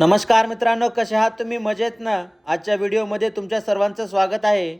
नमस्कार मित्रांनो कसे आहात तुम्ही? मजेत ना? आजच्या व्हिडिओमध्ये तुमच्या सर्वांचं स्वागत आहे.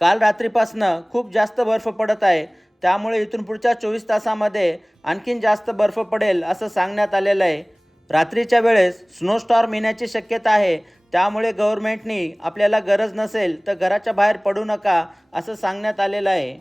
काल रात्रीपासनं खूप जास्त बर्फ पडत आहे. त्यामुळे इथून पुढच्या चोवीस तासामध्ये आणखीन जास्त बर्फ पडेल असं सांगण्यात आलेलं आहे. रात्रीच्या वेळेस स्नोस्टॉर्म येण्याची शक्यता आहे. त्यामुळे गव्हर्मेंटनी आपल्याला गरज नसेल तर घराच्या बाहेर पडू नका असं सांगण्यात आलेलं आहे.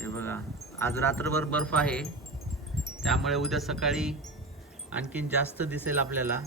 हे बघा आज रात्रभर बर्फ आहे. त्यामुळे उद्या सकाळी आणखीन जास्त दिसेल आपल्याला.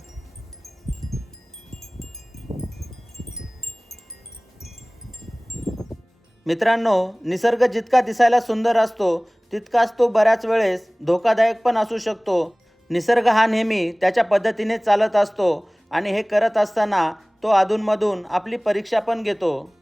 मित्रांनो निसर्ग जितका दिसायला सुंदर असतो तितकाच तो बऱ्याच वेळेस धोकादायक पण असू शकतो. निसर्ग हा नेहमी त्याच्या पद्धतीने चालत असतो आणि हे करत असताना तो अधूनमधून आपली परीक्षा पण घेतो.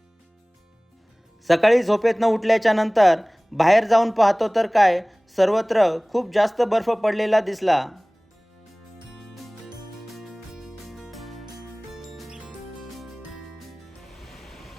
सकाळी झोपेतनं उठल्याच्या नंतर बाहेर जाऊन पाहतो तर काय सर्वत्र खूप जास्त बर्फ पडलेला दिसला.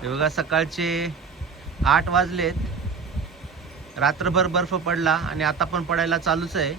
हे बघा सकाळचे आठ वाजलेत. रात्रभर बर्फ पडला आणि आता पण पडायला चालूच आहे.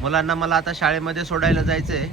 मुलांना मला आता शाळेमध्ये सोडायला जायचं आहे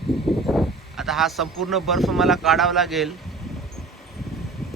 आता हा संपूर्ण बर्फ मला काढावा लागेल.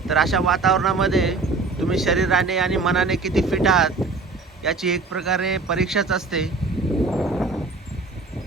तर अशा वातावरणामध्ये तुम्ही शरीराने आणि मनाने किती फिट आहात याची एक प्रकारे परीक्षाच असते.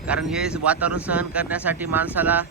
कारण हे वातावरण सहन करण्यासाठी माणसाला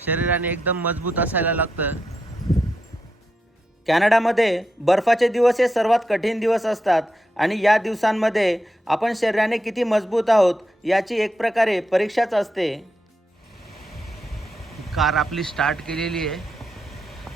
शरीराने एकदम मजबूत असायला लागतं. कॅनडामध्ये बर्फाचे दिवस हे सर्वात कठीण दिवस असतात आणि या दिवसांमध्ये आपण शरीराने किती मजबूत आहोत याची एक प्रकारे परीक्षाच असते. कार आपली स्टार्ट केलेली आहे.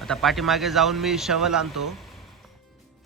आता पाठीमागे जाऊन मी शवल आणतो.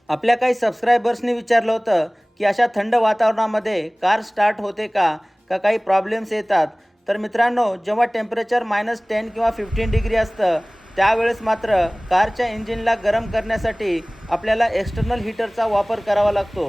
आपल्या काही सबस्क्रायबर्सनी विचारलं होतं की अशा थंड वातावरणामध्ये कार स्टार्ट होते का? का काही प्रॉब्लेम्स येतात? तर मित्रांनो जेव्हा टेम्परेचर मायनस टेन किंवा फिफ्टीन डिग्री असतं त्यावेळेस मात्र कारच्या इंजिनला गरम करण्यासाठी आपल्याला एक्स्टर्नल हीटरचा वापर करावा लागतो.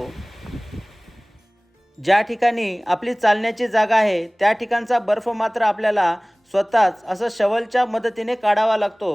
ज्या ठिकाणी आपली चालण्याची जागा आहे त्या ठिकाणचा बर्फ मात्र आपल्याला स्वतःच असं शवलच्या मदतीने काढावा लागतो.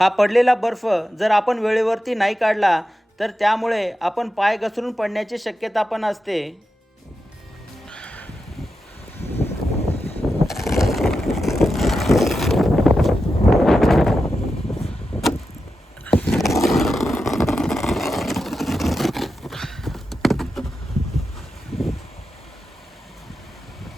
हा पडलेला बर्फ जर आपण वेळेवरती नाही काढला तर त्यामुळे आपण पाय घसरून पडण्याची शक्यता पण असते.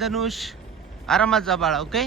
धनुष. आरामात जा बाळा ओके?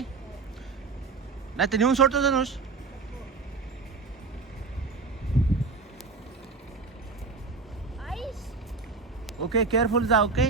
नाही तर नेऊन सोडतो धनुष. ओके केअरफुल जा ओके?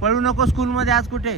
पळू नको स्कूलमध्ये आज कुठे?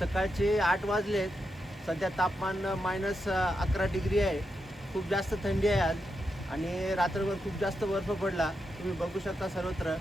सकाळचे आठ वाजलेत. सध्या तापमान मायनस अकरा डिग्री आहे. खूप जास्त थंडी आहे आज. आणि रात्रभर खूप जास्त बर्फ पडला. तुम्ही बघू शकता सर्वत्र.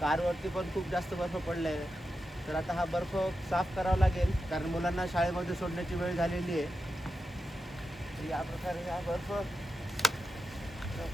कारवरती पण खूप जास्त बर्फ पडला आहे तर आता हा बर्फ साफ करावा लागेल कारण मुलांना शाळेमध्ये सोडण्याची वेळ झालेली आहे. तर या प्रकारे हा बर्फ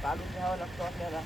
काढून घ्यावा लागतो आपल्याला.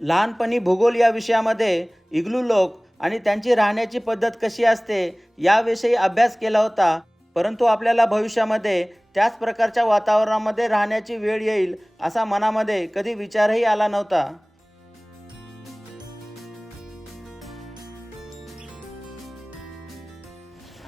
लहानपणी भूगोल या विषयामध्ये इग्लू लोक आणि त्यांची राहण्याची पद्धत कशी असते याविषयी अभ्यास केला होता. परंतु आपल्याला भविष्यामध्ये त्याच प्रकारच्या वातावरणामध्ये राहण्याची वेळ येईल असा मनामध्ये कधी विचारही आला नव्हता.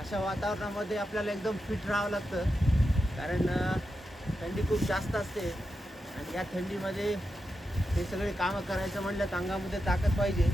अशा वातावरणामध्ये आपल्याला एकदम फिट राहावं लागतं. कारण थंडी खूप जास्त असते आणि या थंडीमध्ये हे सगळे कामं करायचं म्हटलं तर अंगामध्ये ताकद पाहिजे.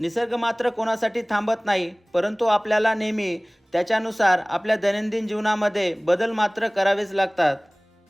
निसर्ग मात्र कोणासाठी थांबत नाही परंतु आपल्याला नेहमी त्याच्यानुसार आपल्या दैनंदिन जीवनामध्ये बदल मात्र करावेच लागतात.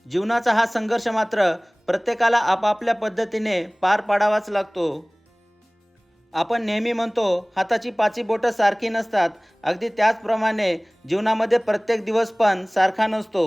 जीवनाचा हा संघर्ष मात्र प्रत्येकाला आपापल्या पद्धतीने पार पाडावाच लागतो. आपण नेहमी म्हणतो हाताची पाची बोटं सारखी नसतात अगदी त्याचप्रमाणे जीवनामध्ये प्रत्येक दिवस पण सारखा नसतो.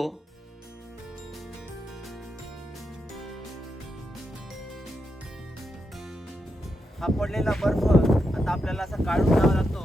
हा पडलेला बर्फ आता आपल्याला असा काढून घ्यावा लागतो.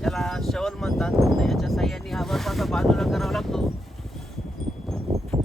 त्याला शवल म्हणतात. तर याच्या साह्याने हा वर्ष असा बाजूला करावा लागतो.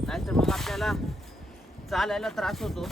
नाहीतर मग आपल्याला चालायला त्रास होतो.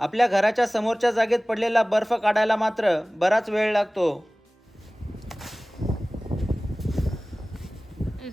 आपल्या घराच्या समोरच्या जागेत पडलेला बर्फ काढायला मात्र बराच वेळ लागतो.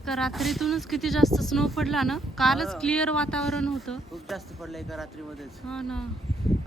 एका रात्रीतूनच किती जास्त स्नो पडला ना कालच क्लिअर वातावरण होतं. खूप जास्त पडलं एका रात्रीमध्येच. हो ना.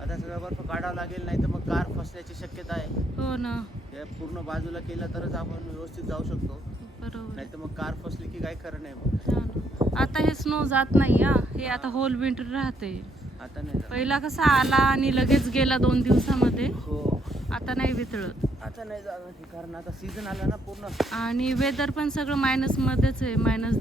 आता सगळा बर्फ काढावा लागेल नाही तर मग कार फसण्याची शक्यता आहे. हो ना. हे पूर्ण बाजूला केलं तरच आपण व्यवस्थित जाऊ शकतो. बरोबर. नाही तर मग कार फसली की काही खरं नाही मग. हा ना. आता हे स्नो जात नाही हा. हे आता होल विंटर राहते. आता नाही जात. पहिला कसा आला आणि लगेच गेला दोन दिवसामध्ये हो. आता नाही वितळत. आता नाही जाणार कारण आता सीझन आला ना पूर्ण. आणि वेदर पण सगळं मायनस मध्येच आहे मायनस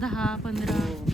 दहा पंधरा. हो.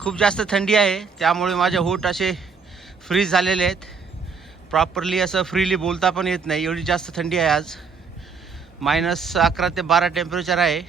खूप जास्त थंडी आहे त्यामुळे माझे होठ असे फ्रीज झालेले आहेत. प्रॉपरली असं फ्रीली बोलता पण येत नाही एवढी जास्त थंडी आहे आज. मायनस अकरा ते बारा टेम्परेचर आहे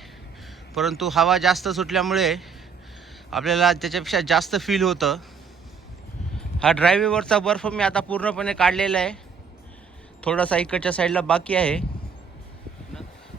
परंतु हवा जास्त सुटल्यामुळे आपल्याला त्याच्यापेक्षा जास्त फील होतं. हा ड्रायवेवरचा बर्फ मी आता पूर्णपणे काढलेला आहे. थोडासा इकडच्या साईडला बाकी आहे.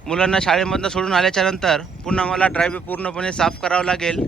मुलांना शाळेमधनं सोडून आल्याच्यानंतर पुन्हा मला ड्रायवे पूर्णपणे साफ करावा लागेल.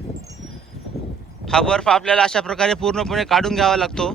हा बर्फ आपल्याला अशा प्रकारे पूर्णपणे काढून घ्यावा लागतो.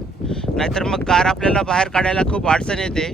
नाहीतर मग कार आपल्याला बाहेर काढायला खूप अडचण येते.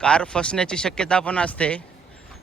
कार फसण्याची शक्यता पण असते.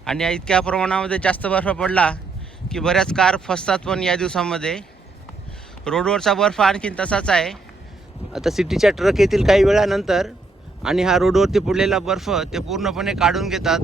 आणि इतक्या प्रमाणामध्ये जास्त बर्फ पडला की बऱ्याच कार फसतात पण या दिवसामध्ये. रोडवरचा बर्फ आणखीन तसाच आहे. आता सिटीच्या ट्रक येतील काही वेळानंतर आणि हा रोडवरती पडलेला बर्फ ते पूर्णपणे काढून घेतात.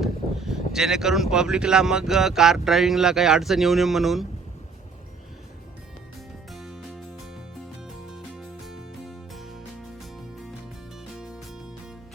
जेणेकरून पब्लिकला मग कार ड्रायव्हिंगला काही अडचण येऊ नये म्हणून.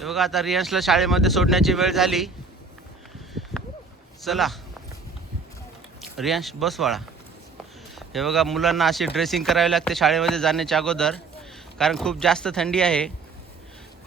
बघा आता रियांशला शाळेमध्ये सोडण्याची वेळ झाली. चला. रियांश बस वाळा हे बघा मुलांना अशी ड्रेसिंग करावी लागते शाळेमध्ये जाण्याच्या अगोदर कारण खूप जास्त थंडी आहे.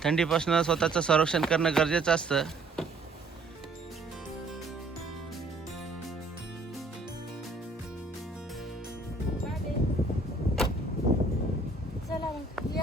थंडीपासून स्वतःचं संरक्षण करणं गरजेचं असतं.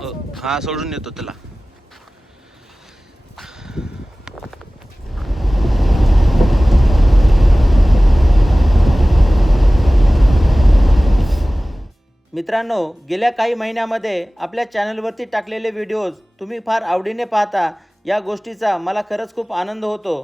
हो, हा सोडून येतो तुला. मित्रांनो गेल्या काही महिन्यामध्ये आपल्या चॅनलवरती टाकलेले व्हिडिओज तुम्ही फार आवडीने पाहता या गोष्टीचा मला खरंच खूप आनंद होतो.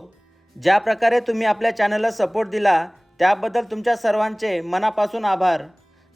ज्या प्रकारे तुम्ही आपल्या चॅनलला सपोर्ट दिला त्याबद्दल तुमच्या सर्वांचे मनापासून आभार.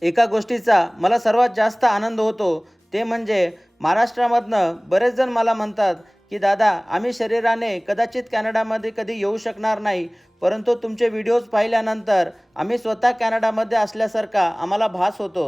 एका गोष्टीचा मला सर्वात जास्त आनंद होतो ते म्हणजे महाराष्ट्रामधनं बरेच जण मला म्हणतात की दादा आम्ही शरीराने कदाचित कॅनडामध्ये कधी येऊ शकणार नाही परंतु तुमचे व्हिडिओज पाहिल्यानंतर आम्ही स्वतः कॅनडामध्ये असल्यासारखा आम्हाला भास होतो.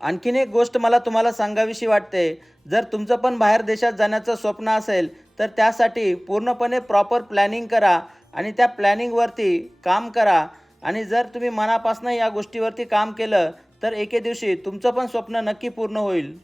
आणखीन एक गोष्ट मला तुम्हाला सांगावीशी वाटते. जर तुमचं पण बाहेर देशात जाण्याचं स्वप्न असेल तर त्यासाठी पूर्णपणे प्रॉपर प्लॅनिंग करा आणि त्या प्लॅनिंगवरती काम करा. आणि जर तुम्ही मनापासून या गोष्टीवरती काम केलं तर एके दिवशी तुमचं पण स्वप्न नक्की पूर्ण होईल.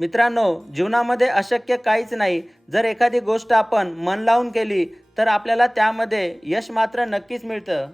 मित्रांनो जीवनामध्ये अशक्य काहीच नाही. जर एखादी गोष्ट आपण मन लावून केली तर आपल्याला त्यामध्ये यश मात्र नक्कीच मिळतं.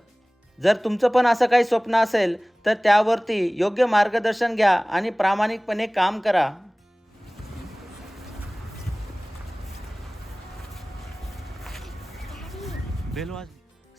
जर तुमचं पण असं काही स्वप्न असेल तर त्यावरती योग्य मार्गदर्शन घ्या आणि प्रामाणिकपणे काम करा.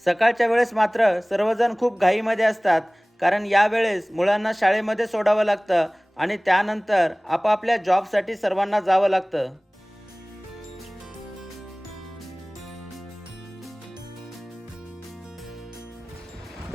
सकाळच्या वेळेस मात्र सर्वजण खूप घाईमध्ये असतात कारण यावेळेस मुलांना शाळेमध्ये सोडावं लागतं आणि त्यानंतर आपापल्या जॉबसाठी सर्वांना जावं लागतं.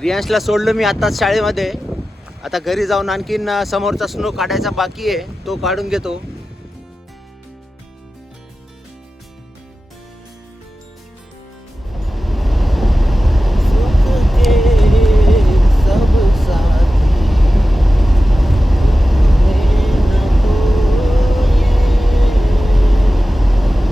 रियांशला सोडलं मी आताच शाळेमध्ये. आता घरी जाऊन आणखीन समोरचा स्नो काढायचा बाकी आहे तो काढून घेतो.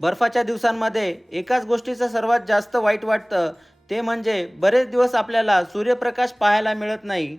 बर्फाच्या दिवसांमध्ये एकाच गोष्टीचं सर्वात जास्त वाईट वाटतं ते म्हणजे बरेच दिवस आपल्याला सूर्यप्रकाश पाहायला मिळत नाही.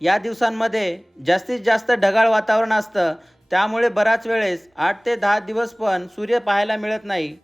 या दिवसांमध्ये जास्तीत जास्त ढगाळ वातावरण असतं. त्यामुळे बराच वेळेस आठ ते दहा दिवस पण सूर्य पाहायला मिळत नाही.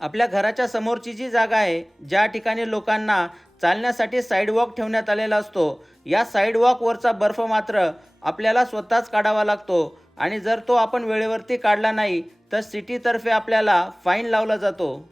आपल्या घराच्या समोरची जी जागा आहे ज्या ठिकाणी लोकांना चालण्यासाठी साईडवॉक ठेवण्यात आलेला असतो या साईडवॉकवरचा बर्फ मात्र आपल्याला स्वतःच काढावा लागतो. आणि जर तो आपण वेळेवरती काढला नाही तर सिटीतर्फे आपल्याला फाईन लावला जातो.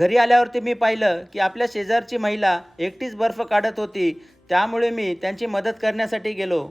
घरी आल्यावरती मी पाहिलं की आपल्या शेजारची महिला एकटीच बर्फ काढत होती. त्यामुळे मी त्यांची मदत करण्यासाठी गेलो.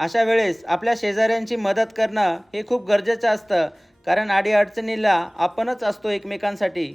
अशा वेळेस आपल्या शेजाऱ्यांची मदत करणं हे खूप गरजेचं असतं. कारण अडीअडचणीला आपणच असतो एकमेकांसाठी.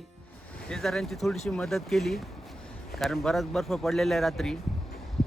शेजाऱ्यांची थोडीशी मदत केली. कारण बराच बर्फ पडलेला आहे रात्री.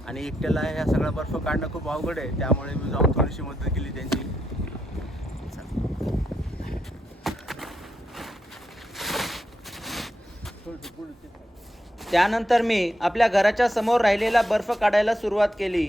आणि एकट्याला ह्या सगळा बर्फ काढणं खूप अवघड आहे. त्यामुळे मी जाऊन थोडीशी मदत केली त्यांची. त्यानंतर मी आपल्या घराच्या समोर राहिलेला बर्फ काढायला सुरुवात केली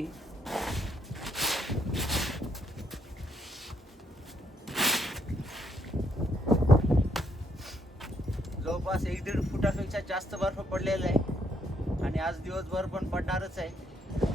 जवळपास एक दीड फुटापेक्षा जास्त बर्फ पडलेला आहे आणि आज दिवसभर पण पडणारच आहे.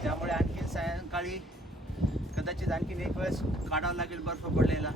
त्यामुळे आणखीन सायंकाळी कदाचित आणखीन एक वेळेस काढावा लागेल बर्फ पडलेला.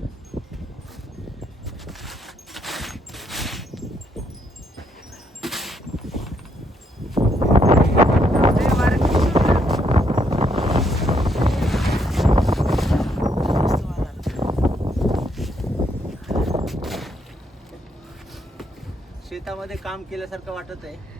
शेतामध्ये काम केल्यासारखं वाटत आहे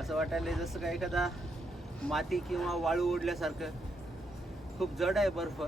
असं वाटायला जसं का एखादा माती किंवा वाळू ओढल्यासारखं. खूप जड आहे बर्फ.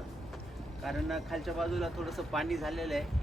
कारण खालच्या बाजूला थोडंसं पाणी झालेलं आहे.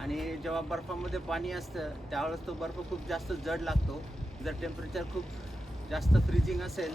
आणि जेव्हा बर्फामध्ये पाणी असतं त्यावेळेस तो बर्फ खूप जास्त जड लागतो. जर टेम्परेचर खूप जास्त फ्रीजिंग असेल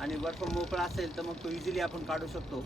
आणि बर्फ मोकळा असेल तर मग तो इझिली आपण काढू शकतो.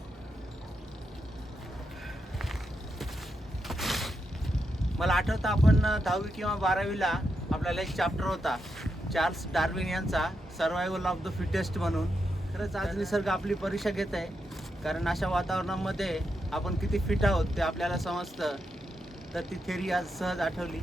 मला आठवतं आपण दहावी किंवा बारावीला आपल्याला एक चॅप्टर होता. चार्ल्स डार्विन यांचा सर्वायवल ऑफ द फिटेस्ट म्हणून. खरंच आज निसर्ग आपली परीक्षा घेत आहे. कारण अशा वातावरणामध्ये आपण किती फिट आहोत ते आपल्याला समजतं. तर ती थेरी आज सहज आठवली.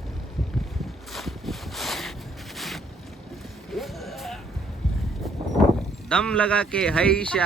दम लगा के हैशा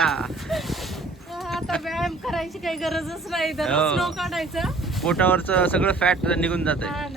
आता व्यायाम करायची काही गरजच नाही. तर हो. स्नो काढायचा. पोटावरचं सगळं फॅट निघून जात हा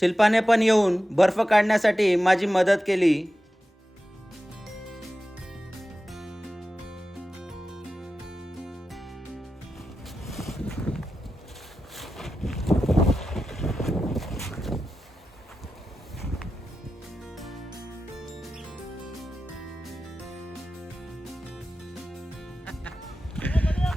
शिल्पाने पण येऊन बर्फ काढण्यासाठी माझी मदत केली.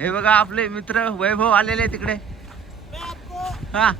हे बघा आपले मित्र वैभव आलेले तिकडे हा.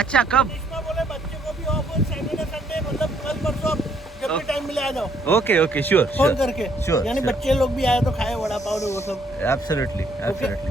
अच्छा कब बोले बच्चे को भी ऑफ सैटरडे संडे मतलब कल परसों आप जब भी टाइम मिले आ जाओ ओके ओके श्योर फोन करके sure, यानी. बच्चे लोग भी आए तो खाए वड़ा पाव वो सब absolutely.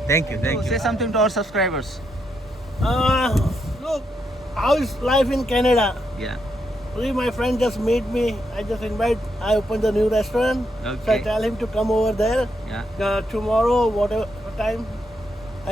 Thank you, thank you. Say something to our subscribers. uh, look how is life in Canada Yeah. See, my friend just meet me. I just invite. I opened the new restaurant. So I Okay. tell him to come over there. Yeah. Uh, tomorrow, whatever time,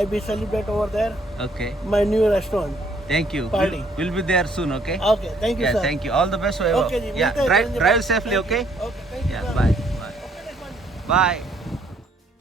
I be celebrate over there. Okay. My new restaurant. Thank you. Party. We'll, we'll be there soon. Okay. Okay, thank you, yeah. sir. Thank you. All the best. Vaibhav. Okay, ji. Yeah. हैं, Drive, drive safely. Thank Okay. you. Okay, thank you, Yeah. sir. Bye. Bye. Okay. Bye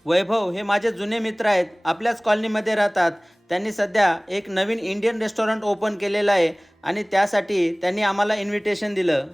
Vaibhav हे माझे जुने मित्र आहेत आपल्याच कॉलनीमध्ये राहतात त्यांनी सध्या एक नवीन इंडियन रेस्टॉरंट ओपन केलेलं आहे आणि त्यासाठी त्यांनी आम्हाला इन्व्हिटेशन दिलं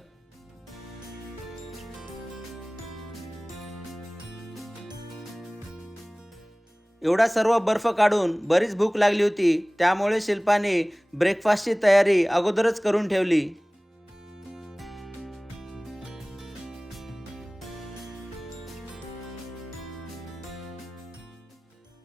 एवढा सर्व बर्फ काढून बरीच भूक लागली होती त्यामुळे शिल्पाने ब्रेकफास्टची तयारी अगोदरच करून ठेवली.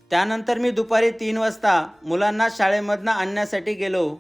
त्यानंतर मी दुपारी तीन वाजता मुलांना शाळेमधनं आणण्यासाठी गेलो.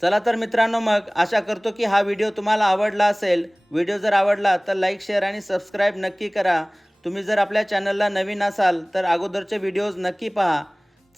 चला तर मित्रांनो मग आशा करतो की हा व्हिडिओ तुम्हाला आवडला असेल. व्हिडिओ जर आवडला तर लाईक शेअर आणि सबस्क्राईब नक्की करा. तुम्ही जर आपल्या चॅनलला नवीन असाल तर अगोदरचे व्हिडिओज नक्की पहा.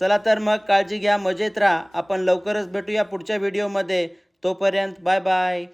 चला तर मग काळजी घ्या मजेत राहा. आपण लवकरच भेटूया पुढच्या व्हिडिओमध्ये. तोपर्यंत बाय बाय.